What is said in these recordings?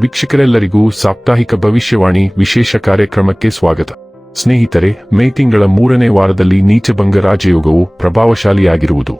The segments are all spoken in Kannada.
ವೀಕ್ಷಕರೆಲ್ಲರಿಗೂ ಸಾಪ್ತಾಹಿಕ ಭವಿಷ್ಯವಾಣಿ ವಿಶೇಷ ಕಾರ್ಯಕ್ರಮಕ್ಕೆ ಸ್ವಾಗತ. ಸ್ನೇಹಿತರೆ, ಮೇ ತಿಂಗಳ ಮೂರನೇ ವಾರದಲ್ಲಿ ನೀಚಭಂಗ ರಾಜಯೋಗವು ಪ್ರಭಾವಶಾಲಿಯಾಗಿರುವುದು.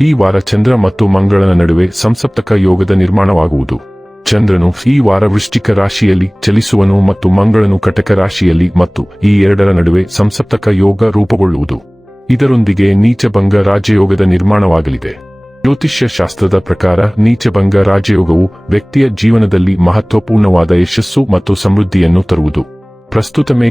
ಈ ವಾರ ಚಂದ್ರ ಮತ್ತು ಮಂಗಳನ ನಡುವೆ ಸಂಸಪ್ತಕ ಯೋಗದ ನಿರ್ಮಾಣವಾಗುವುದು. ಚಂದ್ರನು ಈ ವಾರ ವೃಶ್ಚಿಕ ರಾಶಿಯಲ್ಲಿ ಚಲಿಸುವನು ಮತ್ತು ಮಂಗಳನು ಕಟಕ ರಾಶಿಯಲ್ಲಿ ಮತ್ತು ಈ ಎರಡರ ನಡುವೆ ಸಂಸಪ್ತಕ ಯೋಗ ರೂಪುಗೊಳ್ಳುವುದು. ಇದರೊಂದಿಗೆ ನೀಚಭಂಗ ರಾಜಯೋಗದ ನಿರ್ಮಾಣವಾಗಲಿದೆ. ಜ್ಯೋತಿಷ್ಯ ಶಾಸ್ತ್ರದ ಪ್ರಕಾರ ನೀಚಭಂಗ ರಾಜಯೋಗವು ವ್ಯಕ್ತಿಯ ಜೀವನದಲ್ಲಿ ಮಹತ್ವಪೂರ್ಣವಾದ ಯಶಸ್ಸು ಮತ್ತು ಸಮೃದ್ಧಿಯನ್ನು ತರುವುದು. ಪ್ರಸ್ತುತ ಮೇ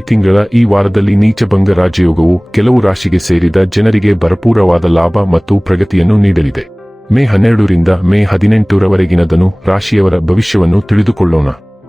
ತಿಂಗಳ ಈ ವಾರದಲ್ಲಿ ನೀಚಭಂಗ ರಾಜಯೋಗವು ಕೆಲವು ರಾಶಿಗೆ ಸೇರಿದ ಜನರಿಗೆ ಭರಪೂರವಾದ ಲಾಭ ಮತ್ತು ಪ್ರಗತಿಯನ್ನು ನೀಡಲಿದೆ. ಮೇ ಹನ್ನೆರಡರಿಂದ ಮೇ ಹದಿನೆಂಟರವರೆಗಿನದನ್ನು ರಾಶಿಯವರ ಭವಿಷ್ಯವನ್ನು ತಿಳಿದುಕೊಳ್ಳೋಣ.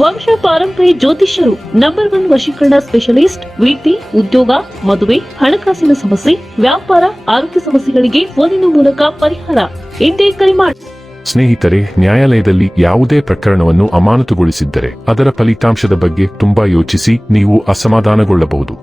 ವಂಶ ಪಾರಂಪರ್ಯ ಜ್ಯೋತಿಷ್ಯರು ನಂಬರ್ ಒನ್ ವಶೀಕರಣ ಸ್ಪೆಷಲಿಸ್ಟ್ ವೃತ್ತಿ ಉದ್ಯೋಗ, ಮದುವೆ, ಹಣಕಾಸಿನ ಸಮಸ್ಯೆ, ವ್ಯಾಪಾರ, ಆರೋಗ್ಯ ಸಮಸ್ಯೆಗಳಿಗೆ ಫೋನಿನ ಮೂಲಕ ಪರಿಹಾರ. ಇಂದೇ ಕರೆ ಮಾಡಿ ಸ್ನೇಹಿತರೆ, ನ್ಯಾಯಾಲಯದಲ್ಲಿ ಯಾವುದೇ ಪ್ರಕರಣವನ್ನು ಅಮಾನತುಗೊಳಿಸಿದ್ದರೆ ಅದರ ಫಲಿತಾಂಶದ ಬಗ್ಗೆ ತುಂಬಾ ಯೋಚಿಸಿ ನೀವು ಅಸಮಾಧಾನಗೊಳ್ಳಬಹುದು.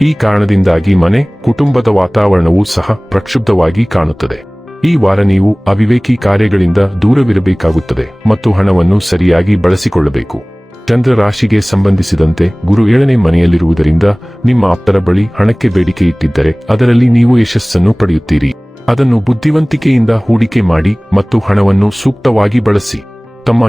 ಈ ಕಾರಣದಿಂದಾಗಿ ಮನೆ, ಕುಟುಂಬದ ವಾತಾವರಣವೂ ಸಹ ಪ್ರಕ್ಷುಬ್ಧವಾಗಿ ಕಾಣುತ್ತದೆ. ಈ ವಾರ ನೀವು ಅವಿವೇಕಿ ಕಾರ್ಯಗಳಿಂದ ದೂರವಿರಬೇಕಾಗುತ್ತದೆ ಮತ್ತು ಹಣವನ್ನು ಸರಿಯಾಗಿ ಬಳಸಿಕೊಳ್ಳಬೇಕು. ಚಂದ್ರ ರಾಶಿಗೆ ಸಂಬಂಧಿಸಿದಂತೆ ಗುರು ಏಳನೇ ಮನೆಯಲ್ಲಿರುವುದರಿಂದ ನಿಮ್ಮ ಆಪ್ತರ ಬಳಿ ಹಣಕ್ಕೆ ಬೇಡಿಕೆ ಇಟ್ಟಿದ್ದರೆ ಅದರಲ್ಲಿ ನೀವು ಯಶಸ್ಸನ್ನು ಪಡೆಯುತ್ತೀರಿ. ಅದನ್ನು ಬುದ್ಧಿವಂತಿಕೆಯಿಂದ ಹೂಡಿಕೆ ಮಾಡಿ ಮತ್ತು ಹಣವನ್ನು ಸೂಕ್ತವಾಗಿ ಬಳಸಿ. ತಮ್ಮ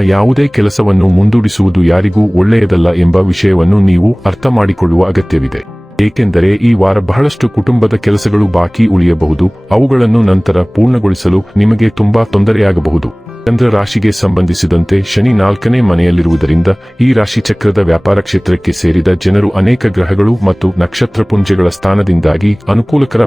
ಯಾವುದೇ ಕೆಲಸವನ್ನು ಮುಂದೂಡಿಸುವುದು ಯಾರಿಗೂ ಒಳ್ಳೆಯದಲ್ಲ ಎಂಬ ವಿಷಯವನ್ನು ನೀವು ಅರ್ಥ ಮಾಡಿಕೊಳ್ಳುವ ಅಗತ್ಯವಿದೆ. ಏಕೆಂದರೆ ಈ ವಾರ ಬಹಳಷ್ಟು ಕುಟುಂಬದ ಕೆಲಸಗಳು ಬಾಕಿ ಉಳಿಯಬಹುದು. ಅವುಗಳನ್ನು ನಂತರ ಪೂರ್ಣಗೊಳಿಸಲು ನಿಮಗೆ ತುಂಬಾ ತೊಂದರೆಯಾಗಬಹುದು. ಚಂದ್ರ ರಾಶಿಗೆ ಸಂಬಂಧಿಸಿದಂತೆ ಶನಿ ನಾಲ್ಕನೇ ಮನೆಯಲ್ಲಿರುವುದರಿಂದ ಈ ರಾಶಿ ಚಕ್ರದ ವ್ಯಾಪಾರ ಕ್ಷೇತ್ರಕ್ಕೆ ಸೇರಿದ ಜನರು ಅನೇಕ ಗ್ರಹಗಳು ಮತ್ತು ನಕ್ಷತ್ರ ಪುಂಜಗಳ ಸ್ಥಾನದಿಂದಾಗಿ ಅನುಕೂಲಕರ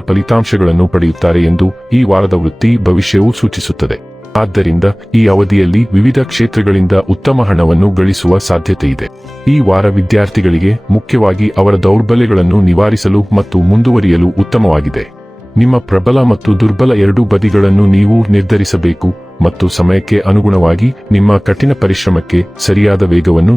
ಫಲಿತಾಂಶಗಳನ್ನು ಪಡೆಯುತ್ತಾರೆ ಎಂದು ಈ ವಾರದ ವೃತ್ತಿ ಭವಿಷ್ಯವು ಸೂಚಿಸುತ್ತದೆ. ಆದ್ದರಿಂದ ಈ ಅವಧಿಯಲ್ಲಿ ವಿವಿಧ ಕ್ಷೇತ್ರಗಳಿಂದ ಉತ್ತಮ ಹಣವನ್ನು ಗಳಿಸುವ ಸಾಧ್ಯತೆ ಇದೆ. ಈ ವಾರ ವಿದ್ಯಾರ್ಥಿಗಳಿಗೆ ಮುಖ್ಯವಾಗಿ ಅವರ ದೌರ್ಬಲ್ಯಗಳನ್ನು ನಿವಾರಿಸಲು ಮತ್ತು ಮುಂದುವರಿಯಲು ಉತ್ತಮವಾಗಿದೆ. ನಿಮ್ಮ ಪ್ರಬಲ ಮತ್ತು ದುರ್ಬಲ ಎರಡೂ ಬದಿಗಳನ್ನು ನೀವು ನಿರ್ಧರಿಸಬೇಕು. ಮತ್ತು ಸಮಯಕ್ಕೆ ಅನುಗುಣವಾಗಿ ನಿಮ್ಮ ಕಠಿಣ ಪರಿಶ್ರಮಕ್ಕೆ ಸರಿಯಾದ ವೇಗವನ್ನು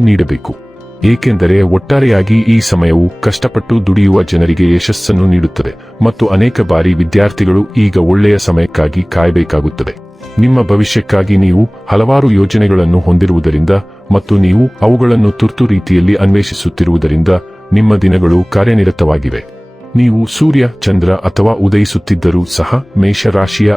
ನೀಡಬೇಕು. ಏಕೆಂದರೆ ಒಟ್ಟಾರೆಯಾಗಿ ಈ ಸಮಯವು ಕಷ್ಟಪಟ್ಟು ದುಡಿಯುವ ಜನರಿಗೆ ಯಶಸ್ಸನ್ನು ನೀಡುತ್ತದೆ ಮತ್ತು ಅನೇಕ ಬಾರಿ ವಿದ್ಯಾರ್ಥಿಗಳು ಈಗ ಒಳ್ಳೆಯ ಸಮಯಕ್ಕಾಗಿ ಕಾಯಬೇಕಾಗುತ್ತದೆ. ನಿಮ್ಮ ಭವಿಷ್ಯಕ್ಕಾಗಿ ನೀವು ಹಲವಾರು ಯೋಜನೆಗಳನ್ನು ಹೊಂದಿರುವುದರಿಂದ ಮತ್ತು ನೀವು ಅವುಗಳನ್ನು ತುರ್ತು ರೀತಿಯಲ್ಲಿ ಅನ್ವೇಷಿಸುತ್ತಿರುವುದರಿಂದ ನಿಮ್ಮ ದಿನಗಳು ಕಾರ್ಯನಿರತವಾಗಿವೆ. ನೀವು ಸೂರ್ಯ, ಚಂದ್ರ ಅಥವಾ ಉದಯಿಸುತ್ತಿದ್ದರೂ ಸಹ ಮೇಷರಾಶಿಯ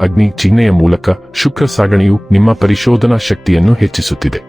ಅಗ್ನಿ ಚಿಹ್ನೆಯ ಮೂಲಕ ಶುಕ್ರ ಸಾಗಣೆಯು ನಿಮ್ಮ ಪರಿಶೋಧನಾ ಶಕ್ತಿಯನ್ನು ಹೆಚ್ಚಿಸುತ್ತಿದೆ.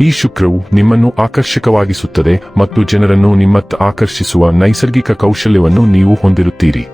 ಈ ಶುಕ್ರವು ನಿಮ್ಮನ್ನು ಆಕರ್ಷಕವಾಗಿಸುತ್ತದೆ ಮತ್ತು ಜನರನ್ನು ನಿಮ್ಮತ್ತ ಆಕರ್ಷಿಸುವ ನೈಸರ್ಗಿಕ ಕೌಶಲ್ಯವನ್ನು ನೀವು ಹೊಂದಿರುತ್ತೀರಿ.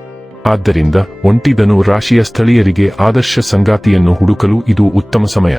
ಆದ್ದರಿಂದ ಒಂಟಿದನು ರಾಶಿಯ ಸ್ಥಳೀಯರಿಗೆ ಆದರ್ಶ ಸಂಗಾತಿಯನ್ನು ಹುಡುಕಲು ಇದು ಉತ್ತಮ ಸಮಯ.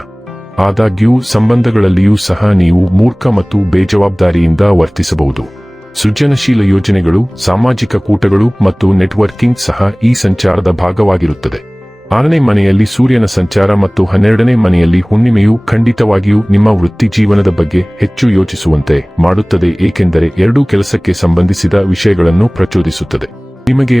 ಆದಾಗ್ಯೂ, ಸಂಬಂಧಗಳಲ್ಲಿಯೂ ಸಹ ನೀವು ಮೂರ್ಖ ಮತ್ತು ಬೇಜವಾಬ್ದಾರಿಯಿಂದ ವರ್ತಿಸಬಹುದು. ಸೃಜನಶೀಲ ಯೋಜನೆಗಳು, ಸಾಮಾಜಿಕ ಕೂಟಗಳು ಮತ್ತು ನೆಟ್ವರ್ಕಿಂಗ್ ಸಹ ಈ ಸಂಚಾರದ ಭಾಗವಾಗಿರುತ್ತದೆ. ಆರನೇ ಮನೆಯಲ್ಲಿ ಸೂರ್ಯನ ಸಂಚಾರ ಮತ್ತು ಹನ್ನೆರಡನೇ ಮನೆಯಲ್ಲಿ ಹುಣ್ಣಿಮೆಯು ಖಂಡಿತವಾಗಿಯೂ ನಿಮ್ಮ ವೃತ್ತಿ ಜೀವನದ ಬಗ್ಗೆ ಹೆಚ್ಚು ಯೋಚಿಸುವಂತೆ ಮಾಡುತ್ತದೆ, ಏಕೆಂದರೆ ಎರಡೂ ಕೆಲಸಕ್ಕೆ ಸಂಬಂಧಿಸಿದ ವಿಷಯಗಳನ್ನು ಪ್ರಚೋದಿಸುತ್ತದೆ. ನಿಮಗೆ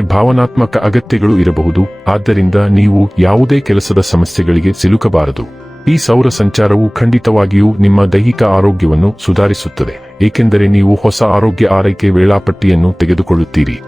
ಭಾವನಾತ್ಮಕ ಅಗತ್ಯಗಳು ಇರಬಹುದು, ಆದ್ದರಿಂದ ನೀವು ಯಾವುದೇ ಕೆಲಸದ ಸಮಸ್ಯೆಗಳಿಗೆ ಸಿಲುಕಬಾರದು. ಈ ಸೌರ ಸಂಚಾರವು ಖಂಡಿತವಾಗಿಯೂ ನಿಮ್ಮ ದೈಹಿಕ ಆರೋಗ್ಯವನ್ನು ಸುಧಾರಿಸುತ್ತದೆ. ಏಕೆಂದರೆ ನೀವು ಹೊಸ ಆರೋಗ್ಯ ಆರೈಕೆ ವೇಳಾಪಟ್ಟಿಯನ್ನು ತೆಗೆದುಕೊಳ್ಳುತ್ತೀರಿ.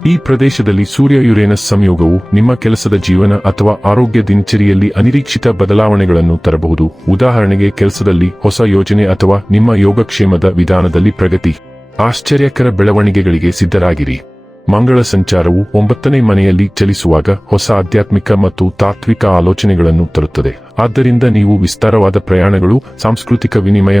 ಈ ಪ್ರದೇಶದಲ್ಲಿ ಸೂರ್ಯ ಯುರೇನಸ್ ಸಂಯೋಗವು ನಿಮ್ಮ ಕೆಲಸದ ಜೀವನ ಅಥವಾ ಆರೋಗ್ಯ ದಿನಚರಿಯಲ್ಲಿ ಅನಿರೀಕ್ಷಿತ ಬದಲಾವಣೆಗಳನ್ನು ತರಬಹುದು. ಉದಾಹರಣೆಗೆ ಕೆಲಸದಲ್ಲಿ ಹೊಸ ಯೋಜನೆ ಅಥವಾ ನಿಮ್ಮ ಯೋಗಕ್ಷೇಮದ ವಿಧಾನದಲ್ಲಿ ಪ್ರಗತಿ. ಆಶ್ಚರ್ಯಕರ ಬೆಳವಣಿಗೆಗಳಿಗೆ ಸಿದ್ಧರಾಗಿರಿ. ಮಂಗಳ ಸಂಚಾರವು ಒಂಬತ್ತನೇ ಮನೆಯಲ್ಲಿ ಚಲಿಸುವಾಗ ಹೊಸ ಆಧ್ಯಾತ್ಮಿಕ ಮತ್ತು ತಾತ್ವಿಕ ಆಲೋಚನೆಗಳನ್ನು ತರುತ್ತದೆ. ಆದ್ದರಿಂದ ನೀವು ವಿಸ್ತಾರವಾದ ಪ್ರಯಾಣಗಳು, ಸಾಂಸ್ಕೃತಿಕ ವಿನಿಮಯ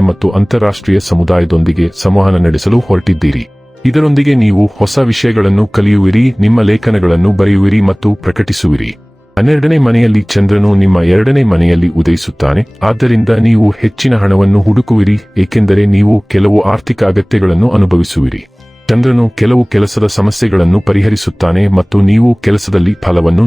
ಮತ್ತು ಅಂತಾರಾಷ್ಟ್ರೀಯ ಸಮುದಾಯದೊಂದಿಗೆ ಸಂವಹನ ನಡೆಸಲು ಹೊರಟಿದ್ದೀರಿ. ಇದರೊಂದಿಗೆ ನೀವು ಹೊಸ ವಿಷಯಗಳನ್ನು ಕಲಿಯುವಿರಿ, ನಿಮ್ಮ ಲೇಖನಗಳನ್ನು ಬರೆಯುವಿರಿ ಮತ್ತು ಪ್ರಕಟಿಸುವಿರಿ. ಹನ್ನೆರಡನೇ ಮನೆಯಲ್ಲಿ ಚಂದ್ರನು ನಿಮ್ಮ ಎರಡನೇ ಮನೆಯಲ್ಲಿ ಉದಯಿಸುತ್ತಾನೆ. ಆದ್ದರಿಂದ ನೀವು ಹೆಚ್ಚಿನ ಹಣವನ್ನು ಹುಡುಕುವಿರಿ, ಏಕೆಂದರೆ ನೀವು ಕೆಲವು ಆರ್ಥಿಕ ಅಗತ್ಯಗಳನ್ನು ಅನುಭವಿಸುವಿರಿ. ಚಂದ್ರನು ಕೆಲವು ಕೆಲಸದ ಸಮಸ್ಯೆಗಳನ್ನು ಪರಿಹರಿಸುತ್ತಾನೆ ಮತ್ತು ನೀವು ಕೆಲಸದಲ್ಲಿ ಫಲವನ್ನು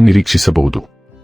ನಿರೀಕ್ಷಿಸಬಹುದು.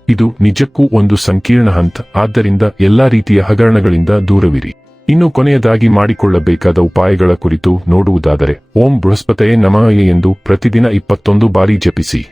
ಇದು ನಿಜಕ್ಕೂ ಒಂದು ಸಂಕೀರ್ಣ ಹಂತ, ಆದ್ದರಿಂದ ಎಲ್ಲಾ ರೀತಿಯ ಹಗರಣಗಳಿಂದ ದೂರವಿರಿ. ಇನ್ನು ಕೊನೆಯದಾಗಿ ಮಾಡಿಕೊಳ್ಳಬೇಕಾದ ಉಪಾಯಗಳ ಕುರಿತು ನೋಡುವುದಾದರೆ, ಓಂ ಬೃಹಸ್ಪತಯೇ ನಮಯ ಎಂದು ಪ್ರತಿದಿನ ಇಪ್ಪತ್ತೊಂದು ಬಾರಿ ಜಪಿಸಿ.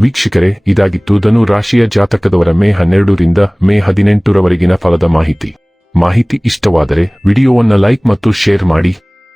ವೀಕ್ಷಕರೇ, ಇದಾಗಿತ್ತು ಧನು ರಾಶಿಯ ಜಾತಕದವರ ಮೇ ಹನ್ನೆರಡರಿಂದ ಮೇ ಹದಿನೆಂಟರವರೆಗಿನ ಫಲದ ಮಾಹಿತಿ. ಮಾಹಿತಿ ಇಷ್ಟವಾದರೆ ವಿಡಿಯೋವನ್ನು ಲೈಕ್ ಮತ್ತು ಶೇರ್ ಮಾಡಿ.